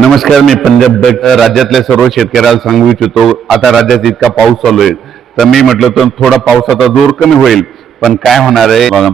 नमस्कार मी पंजाब डक राज्यातल्या सर्व शेतकऱ्याला सांगू इच्छितो आता राज्यात इतका पाऊस चालू आहे. तर मी म्हटलं तर थोडा पावसाचा जोर कमी होईल. पण काय होणार आहे? बघा,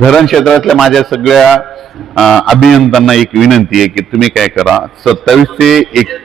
धरण क्षेत्रातल्या माझ्या सगळ्या अभियंत्यांना एक विनंती आहे की तुम्ही काय करा सत्तावीस ते एक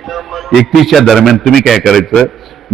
एकतीसच्या दरम्यान तुम्ही काय करायचं?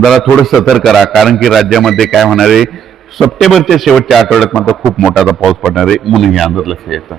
जरा थोडं सतर्क करा कारण की राज्यामध्ये काय होणार आहे? सप्टेंबरच्या शेवटच्या आठवड्यात मात्र खूप मोठा आता पाऊस पडणार आहे. म्हणून हे अंदाज लक्ष येतं.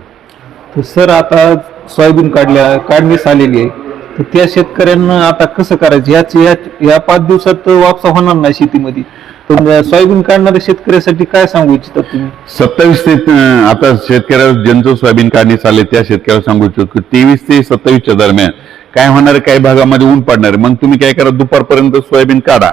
तर सर आता सोयाबीन काढल्या काढणीस आलेली आहे. तर त्या शेतकऱ्यांना आता कसं करायचं? याच या या पाच दिवसात वापसा होणार नाही शेतीमध्ये. तर सोयाबीन काढणाऱ्या शेतकऱ्यासाठी काय सांगू इच्छितात तुम्ही? सत्तावीस ते अं, आता शेतकऱ्यावर ज्यांचं सोयाबीन काढणी आले त्या शेतकऱ्याला सांगू इच्छितो की तेवीस ते सत्तावीसच्या दरम्यान काय होणार आहे, काही भागामध्ये ऊन पडणार आहे. मग तुम्ही काय करा दुपारपर्यंत सोयाबीन काढा.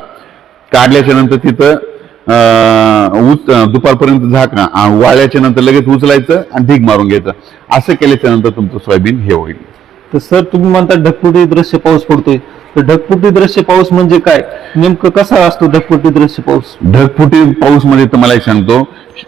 काढल्याच्या नंतर तिथं अं, उच अं, दुपारपर्यंत झाका वाळल्याच्या नंतर लगेच उचलायचं आणि ढीग मारून घ्यायचं. असं केल्याच्यानंतर तुमचं सोयाबीन हे होईल. तर सर तुम्ही म्हणता ढगफुटी दृश्य पाऊस पडतोय. तर ढगफुटी दृश्य पाऊस म्हणजे काय? नेमकं कसा असतो ढगफुटी दृश्य पाऊस? ढगफुटी पाऊसमध्ये तुम्हाला एक सांगतो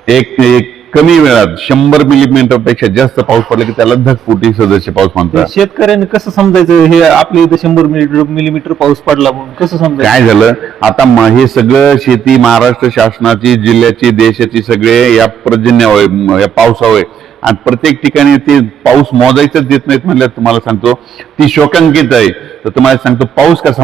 एक एक कमी वेळात शंभर मिलीमीटरपेक्षा जास्त पाऊस पडला की त्याला ढगफुटी सदस्य पाऊस म्हणतात. शेतकऱ्यांनी कसं समजायचं? हे आपल्या इथे शंभर मिलीमीटर मिलीमीटर पाऊस पडला म्हणून कसं समजायचं? काय झालं? आता म- हे सगळं शेती महाराष्ट्र शासनाची जिल्ह्याची देशाची सगळे या पर्जन्यावर या पावसावर आणि प्रत्येक ठिकाणी ते पाऊस मोजायचंच देत नाहीत म्हणलं तुम्हाला सांगतो ती शोकांकित आहे. तर तुम्हाला सांगतो पाऊस कसा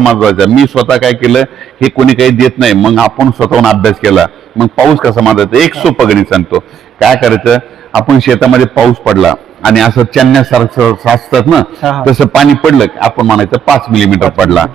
माजवायचा? मी स्वतः काय केलं हे कोणी काही देत नाही. मग आपण स्वतःहून अभ्यास केला. मग पाऊस कसा माजवायचा? एक सोपं गणित सांगतो. काय करायचं? आपण शेतामध्ये पाऊस पडला आणि असं चन्यासारखं साचतात ना. तसं पाणी पडलं की आपण म्हणायचं पाच मिलीमीटर पडला.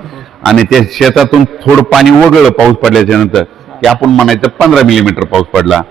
आणि त्या शेतातून थोडं पाणी वगळलं पाऊस पडल्याच्या नंतर की आपण म्हणायचं पंधरा मिलीमीटर पाऊस पडला.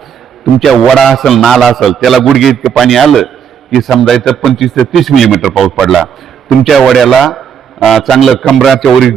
तुमच्या वडा असेल नाला असेल त्याला गुडघे इतकं पाणी आलं की समजायचं पंचवीस ते तीस मिलीमीटर पाऊस पडला. तुमच्या वड्याला चांगलं कमराच्या वरी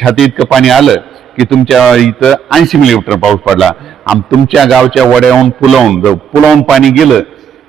छाती इतकं पाणी आलं की तुमच्या इथं ऐंशी मिलीमीटर पाऊस पडला. आम तुमच्या गावच्या वड्याहून पुलावून पुलावून पाणी गेलं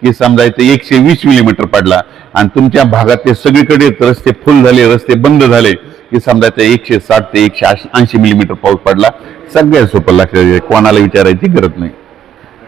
की समजायचं एकशे वीस मिलीमीटर पडला. आणि तुमच्या भागातले सगळीकडे रस्ते फुल झाले रस्ते बंद झाले की समजायचं एकशे साठ ते एकशे ऐंशी मिलीमीटर पाऊस पडला. सगळ्या सोपं लक्षात कोणाला विचारायची गरज नाही.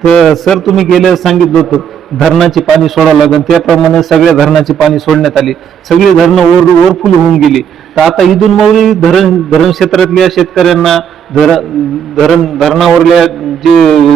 तर सर तुम्ही गेल्या सांगितलं होतं धरणाचे पाणी सोडावं लागेल. त्याप्रमाणे सगळ्या धरणाचे पाणी सोडण्यात आले. सगळी धरणं ओव्हर ओव्हरफुल होऊन गेली. तर आता इथून मौली धरण धरण क्षेत्रातल्या शेतकऱ्यांना धरण धरण धरणावरल्या जे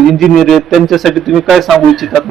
इंजिनियर आहेत त्यांच्यासाठी तुम्ही काय सांगू इच्छितात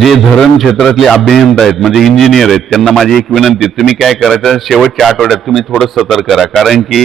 जे धरण क्षेत्रातले अभियंता आहेत म्हणजे इंजिनियर आहेत त्यांना माझी एक विनंती तुम्ही काय करायचं? शेवटच्या आठवड्यात तुम्ही थोडं सतर्क करा कारण की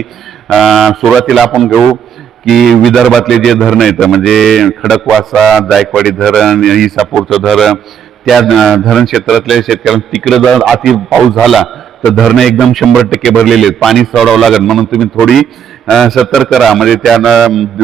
सुरुवातीला आपण घेऊ की विदर्भातले जे धरण आहेत म्हणजे खडकवासा जायकवाडी धरण इसापूरचं धरण त्या धरण क्षेत्रातल्या शेतकऱ्यांना तिकडे जर अति पाऊस झाला तर धरणं एकदम शंभर टक्के भरलेले आहेत. पाणी सोडावं लागेल. म्हणून तुम्ही थोडी सतर्क करा म्हणजे त्या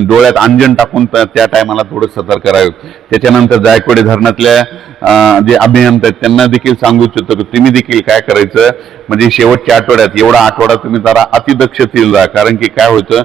डोळ्यात अंजन टाकून त्या टायमाला थोडं सतर्क करावे त्याच्यानंतर जायकवाडी धरणातल्या जे अभियंता आहेत त्यांना देखील सांगू इच्छितो की तुम्ही देखील काय करायचं? म्हणजे शेवटच्या आठवड्यात एवढा आठवडा तुम्ही जरा अतिदक्षतील राहा. कारण की काय होतं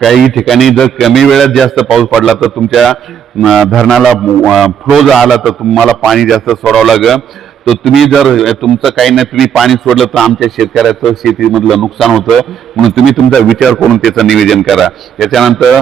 काही ठिकाणी जर कमी वेळात जास्त पाऊस पडला तर तुमच्या धरणाला फ्लो जर आला तर तुम्हाला पाणी जास्त सोडावं लागं तर तुम्ही जर तुमचं काही नाही तुम्ही पाणी सोडलं तर आमच्या शेतकऱ्याचं शेतीमधलं नुकसान होतं. म्हणून तुम्ही तुमचा विचार करून त्याचं निवेदन करा. त्याच्यानंतर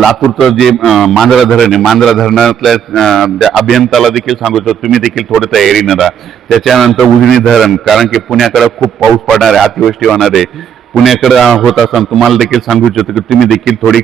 लातूरचं जे मांजरा धरण आहे मांजरा धरणातल्या अभियंताला देखील सांगू तुम्ही देखील थोडं तयारीनं राहा. त्याच्यानंतर उजनी धरण कारण की पुण्याकडे खूप पाऊस पडणार आहे अतिवृष्टी होणार आहे. पुण्याकडे होत असताना तुम्हाला देखील सांगू इच्छितो की तुम्ही देखील थोडी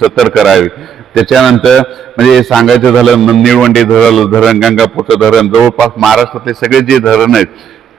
सतर्क राहावी. त्याच्यानंतर म्हणजे सांगायचं झालं निळवंडे धरण धरण गंगापूरचं धरण जवळपास महाराष्ट्रातले सगळे जे धरण आहेत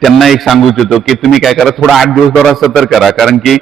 त्यांना एक सांगू इच्छितो की तुम्ही काय करा थोडा आठ दिवस जरा सतर्क करा कारण की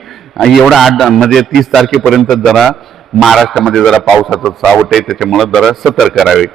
एवढा आठ म्हणजे तीस तारखेपर्यंत जरा महाराष्ट्रामध्ये जरा पावसाचं सावट आहे त्याच्यामुळे जरा सतर्क करावे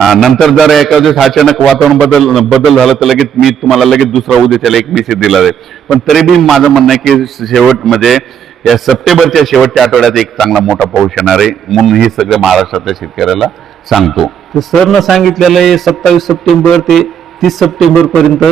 नंतर जर एका दिवस अचानक वातावरण बदल बदल झालं तर लगेच मी तुम्हाला लगेच दुसरा उद्याच्याला एक मेसेज दिला जाईल पण तरी बी माझं म्हणणं आहे की शेवट म्हणजे या सप्टेंबरच्या शेवटच्या आठवड्यात एक चांगला मोठा पाऊस येणार आहे म्हणून हे सगळं महाराष्ट्रातल्या शेतकऱ्याला सांगतो. तर सरनं सांगितलेलं आहे सत्तावीस सप्टेंबर ते तीस सप्टेंबर पर्यंत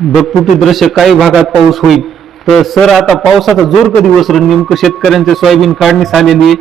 बगपुटी दृश्य काही भागात पाऊस होईल. तर सर आता पावसाचा जोर कधी ओसरण नेमकं शेतकऱ्यांचे सोयाबीन काढणीस आलेली आहे.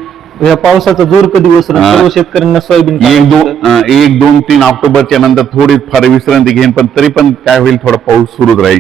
या पावसाचा जोर कधी वसरेल हा. सर्व शेतकऱ्यांना सोयाबीन एक काढायचं दोन. अं, एक दोन तीन ऑक्टोबरच्या नंतर थोडी फार विश्रांती घेईन पण तरी पण काय होईल थोडा पाऊस सुरूच राहील.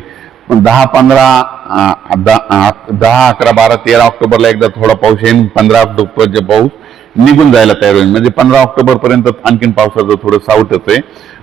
पण दहा पंधरा अं, द- अं, दहा अकरा बारा तेरा ऑक्टोबरला एकदा थोडा पाऊस येईल पंधरा ऑक्टोबरचा पाऊस निघून जायला तयार होईल. म्हणजे पंधरा ऑक्टोबर पर्यंत आणखीन पावसाचं थोडं सावटच आहे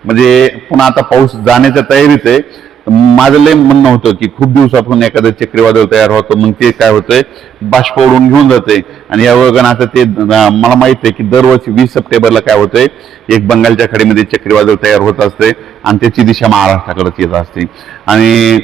म्हणजे पुन्हा आता पाऊस जाण्याच्या तयारीत आहे. माझं लय म्हणणं होतं की खूप दिवसातून एखादं चक्रीवादळ तयार होतं मग ते काय होतंय? बाष्प ओढून घेऊन जाते आणि या वगैरे आता ते मला माहीत आहे की दरवर्षी वीस सप्टेंबरला काय होतंय? एक बंगालच्या खाडीमध्ये चक्रीवादळ तयार होत असते आणि त्याची दिशा महाराष्ट्राकडेच येत असते. आणि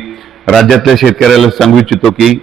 राज्यातल्या शेतकऱ्याला सांगू इच्छितो की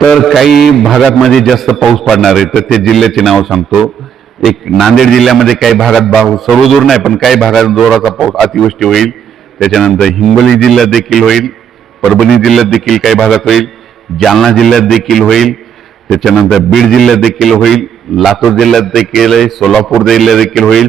तर काही भागात मध्ये जास्त पाऊस पडणार आहे तर ते जिल्ह्याचे नाव सांगतो. एक नांदेड जिल्ह्यामध्ये काही भागात भाऊ सर्वदूर नाही पण काही भागात जोराचा पाऊस अतिवृष्टी होईल. त्याच्यानंतर हिंगोली जिल्ह्यात देखील होईल परभणी जिल्ह्यात देखील काही भागात होईल जालना जिल्ह्यात देखील होईल त्याच्यानंतर बीड जिल्ह्यात देखील होईल लातूर जिल्ह्यात देखील सोलापूर जिल्ह्यात देखील होईल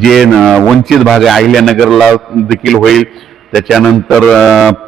जे वंचित भाग आहे अहिल्यानगरला देखील होईल त्याच्यानंतर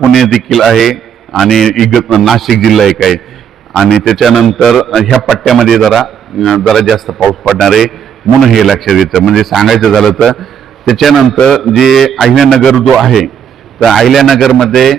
पुणे देखील आहे आणि इग नाशिक जिल्हा एक आहे. आणि त्याच्यानंतर ह्या पट्ट्यामध्ये जरा जरा जास्त पाऊस पडणार आहे म्हणून हे लक्षात येतं. म्हणजे सांगायचं झालं तर त्याच्यानंतर जे अहिल्यानगर जो आहे तर अहिल्यानगरमध्ये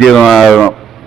जे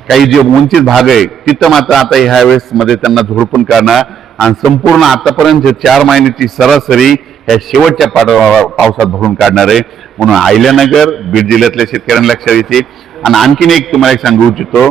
काही जे वंचित भाग आहे तिथं मात्र आता ह्या मध्ये त्यांना झोडपून काढणार आणि संपूर्ण आतापर्यंत चार महिन्याची सरासरी ह्या शेवटच्या पावसात भरून काढणार आहे. म्हणून अहिल्यानगर बीड जिल्ह्यातल्या शेतकऱ्यांना लक्षात येते. आणि आणखीन एक तुम्हाला एक सांगू इच्छितो.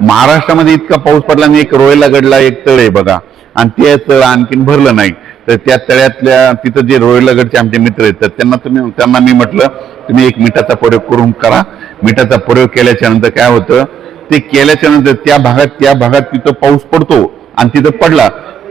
महाराष्ट्रामध्ये इतका पाऊस पडला आणि एक रोयला गडला एक तळ आहे बघा. आणि ते तळ आणखीन भरलं नाही. तर त्या तळ्यातल्या तिथं जे रोहिलागडचे आमचे मित्र आहेत तर त्यांना तुम्ही त्यांना मी म्हटलं तुम्ही एक मिठाचा प्रयोग करून करा. मिठाचा प्रयोग केल्याच्यानंतर काय होतं ते केल्याच्यानंतर त्या भागात त्या भागात तिथं पाऊस पडतो आणि तिथं पडला.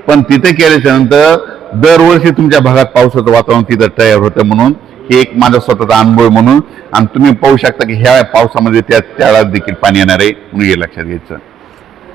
पण तिथे केल्याच्यानंतर दरवर्षी तुमच्या भागात पावसाचं वातावरण तिथं तयार होतं म्हणून हे एक माझा स्वतःचा अनुभव म्हणून आणि तुम्ही पाहू शकता की ह्या पावसामध्ये त्या त्याला देखील पाणी येणार आहे म्हणून हे लक्षात घ्यायचं.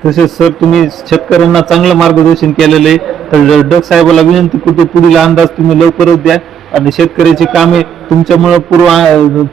तसेच सर तुम्ही शेतकऱ्यांना चांगलं मार्गदर्शन केलेलं आहे. तर डग साहेबाला विनंती कुठे पुढील अंदाज तुम्ही लवकरच द्या. आणि शेतकऱ्याची कामे तुमच्यामुळं पूर्व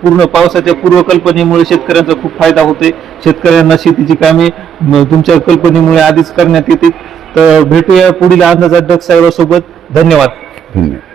पूर्ण पावसाच्या पूर्वकल्पनेमुळे शेतकऱ्यांचा खूप फायदा होते शेतकऱ्यांना शेतीची कामे तुमच्या कल्पनेमुळे आधीच करण्यात येते तर भेटूया पुढील अंदाजात डग साहेबासोबत. धन्यवाद. धन्यवाद.